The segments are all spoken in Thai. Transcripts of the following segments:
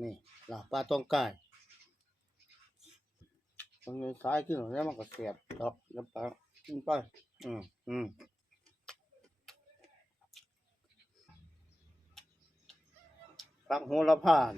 นี่ลาบปลาต้องกายตรงนี้ซ้ายขึ้นแล้วมันก็เสียบดอกแล้วปลาขึ้นไปอืมอืมปักหัวละผ่าน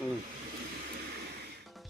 อืม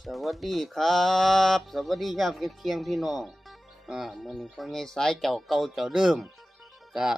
สวัสดีครับ สวัสดียามเที่ยงพี่น้อง อ่ามันนี้ก็ไงสายเจ้าเก่าเจ้าเดิมกะ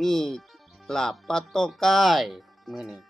มีลาบปลาต้มก้าย มือนี้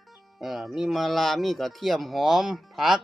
เออมีมะลามีกระเทียมหอมผัก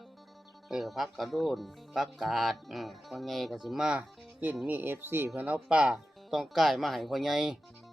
เออผักกระโดนผักกาดอืมพ่อใหญ่ก็สิมากินมีเอฟซีเพิ่นเอาป้าต้องก้ายมาให้พ่อใหญ่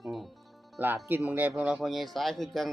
อืมลาบกินมึงได้พวกเราพ่อใหญ่สายคือจัง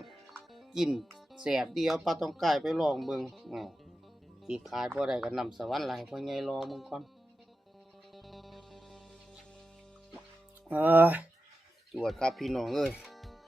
กินแสบเดียวปลาต้องก้ายไปลองเบิ่งอืมที่ขายบ่ได้ก็นำสวรรค์หลายพ่อใหญ่รอมึงก่อนเอ้ยจวดครับพี่น้องเอ้ย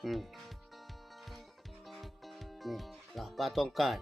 อืม นี่ลาบปลาต้องกาย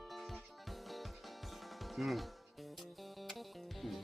อืมอืม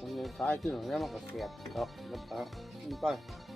มันมีซ้ายขึ้นแล้วมันก็เสียบดอกแล้วปลาขึ้นไป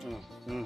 อืมอืม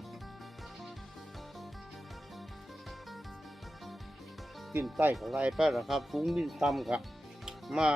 ขึ้นใต้ก็ไล่ไปแล้วครับฟุ้งดินต่ำกับมา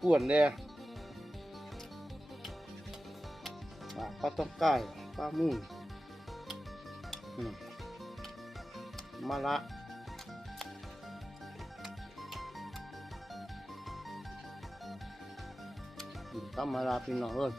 ป้วนเลยอ่ปลาต้องกายปลามุ่งมมะละ อืมตำมาลาพี่น้องเอ้ย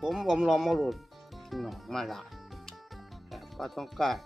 ผมอมลอมมาหลุดพี่น้องมาละแต่ก็ต้องกาย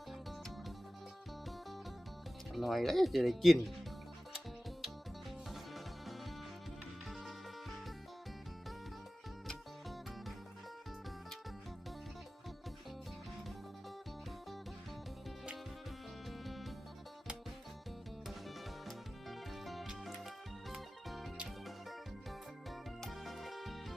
หน่อยแล้วจะได้กิน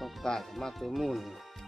ตกตารมาตัวมูน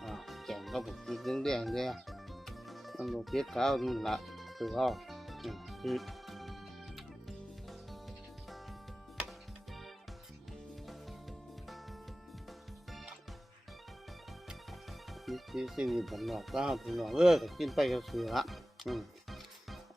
อ่าแกงก็แบบสีแดงๆเลยมันบอกเพชรขาวนี่ละคือเขาอืมคือคือคือชีวิตบ้านนอกก็พี่น้องเออกินไปก็เสือละอืม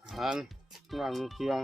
อาหารงานเชียง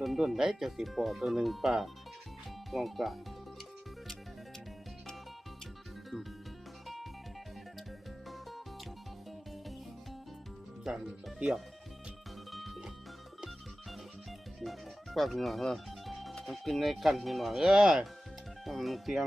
ดนดนๆได้จะสิปอตัวหนึ่งป่าลองกะจันกระเทียมก็เหงาเออมันกินในกันหน่อยเอ้ยมันเพียง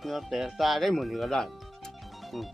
เนื้อแต่ตาได้หมดเหนือได้ อืม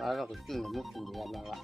ตายแล้วก็กินกับมุกกินกันแล้วล่ะ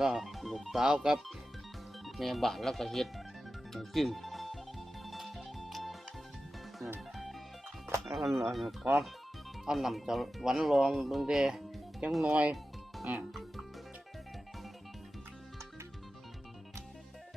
ว่าลูกสาวกับแม่บ้านแล้วก็เฮ็ดให้กินอืมอันอันก็อานนำจะหวันรองเบิ่งเดจังหน่อยอืม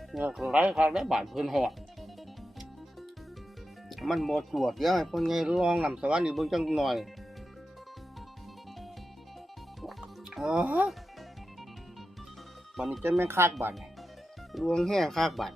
เนี่ยไหลเข้าได้บาดเพิ่นหอดมันบ่ตรวจเยวให้เพิ่นไงลองนำสวรรค์นี่เบิ่งจังหน่อย บันนี้จะแม่งคากบันลวงแห้งคากบัน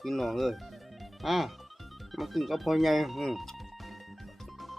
พี่น้องเอ้ยอ่ามากินกับพ่อใหญ่อืม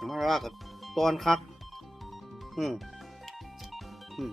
มาลากกับตอนคัก อืมอืม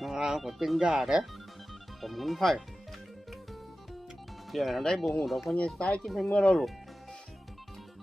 มาลากกับเป็นยาเด้อสมุนไพรเที่ยงได้บ่หูดอกพ่อใหญ่ตายกินให้เมื่อเราลูก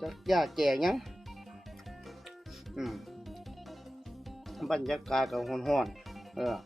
จักยาแก่ยังอืมบรรยากาศก็ร้อนๆเออ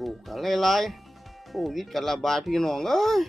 ลูกก็ไล่ๆโควิดก็ระบาดพี่น้องเอ้ย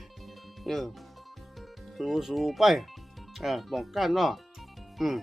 เออสู้ๆไปเออป้องกันเนาะอืม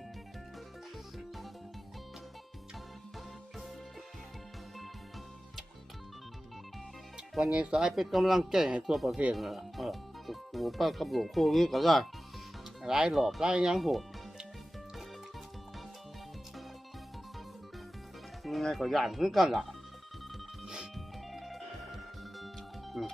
วันนี้สายเป็นกำลังใจให้ทั่วประเทศนั่นะเออทุกหมู่ไปกับหลวงโควิดก็ได้ หลายหลอบหลายยังโหดยังไงก็ย่านคือกันล่ะอืม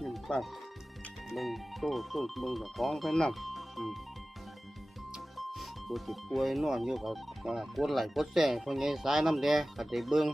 อืมไปเบิ่งโต้โต้เบิ่งเจ้าของเพิ่นนำอืมผู้ติดป่วยนอนอยู่กับอ่ากดไหลค์กดแซ่เพิ่นไงสายน้ำแดงก็ได้เบิ่ง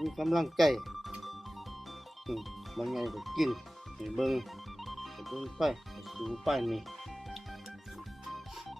มีกำลังใจมันไงก็กินเบิ่งเบิ่งไปสูไปนี่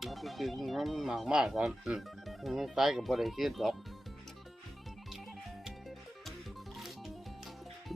นักไปกินมันหมากมากก่อนอืมเพิ่นไงสายก็บ่ได้คิดดอก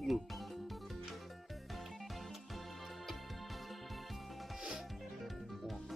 อืม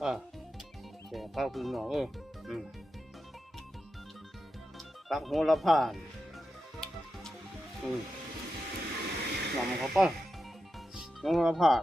อ่าแต่ข้าวคือหนองเออตักโหระพาน อืมนำเขาไปโหระพาน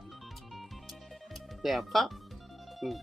แสบครับอืม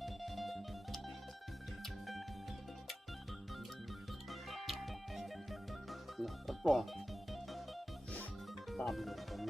นี่กระป๋องตามผม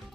เ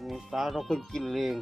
ตาเฮามันมันอันนี้ตาเราคนกินเอง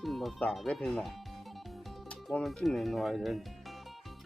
กินภาษาได้เพียงหน่อยว่ามันกินหน่อยๆเลย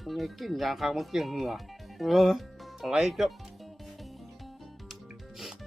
มันไม่กินยางคางมันเกี่ยงเหงื่อเอออะไรจ๊ะ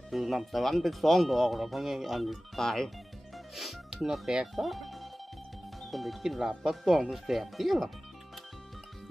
คือนำสวรรค์เป็นสองดอกแล้วเพราะไงอันตายน่าแตกซะคนได้กินลาบปลาตองมันแสบที่หรอ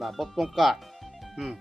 ลาบปลาตองกาดอืม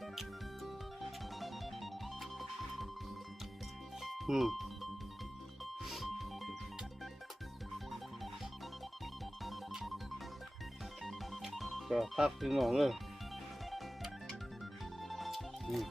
อืม ก็คักพี่น้องเลยอืม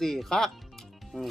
สี่คักอืม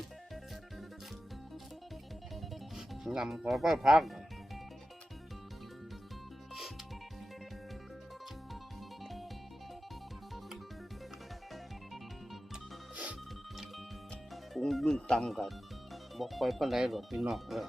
นำขอไปพัก คงมึนตำกับบอกไปปานใดหรอกพี่น้องเออ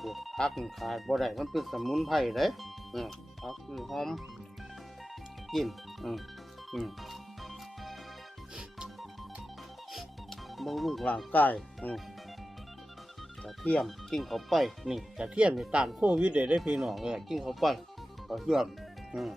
พวกพักนี่ขายบ่ได้มันเป็นสมุนไพรเด้เออพักคือหอมกินอืมอืมบำรุงร่างกายอืมกระเทียมกินเข้าไปนี่กระเทียมนี่ต้านโควิดได้ได้พี่น้องเออกินเข้าไปกระเทียมอืม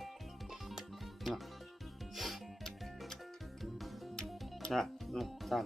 นะอืมตาม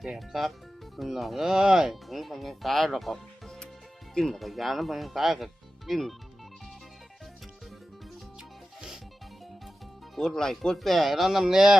แก่ครับคุณน้องเอ้ยผมทำงานซ้ายเราก็กินแล้วก็ยาน้ำมันซ้ายก็กินกดไหลกดแปะแล้วน้ำเนี่ย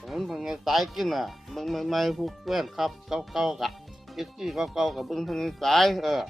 ผมทำงานซ้ายกินอะมึงไม่ไม่พวกแว่นครับเก่าๆกะ เจ็ดที่เก่าๆกับเบิ้งทางซ้ายเออ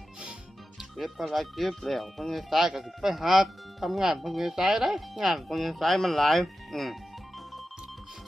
เก็บภารกิจแล้วทางซ้ายก็สิไปหาทำงานทางซ้ายได้งานทางซ้ายมันหลายอืม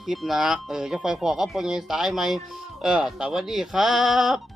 คลิปนะเออจะคอยขอกับทางซ้ายไหมเออสวัสดีครับ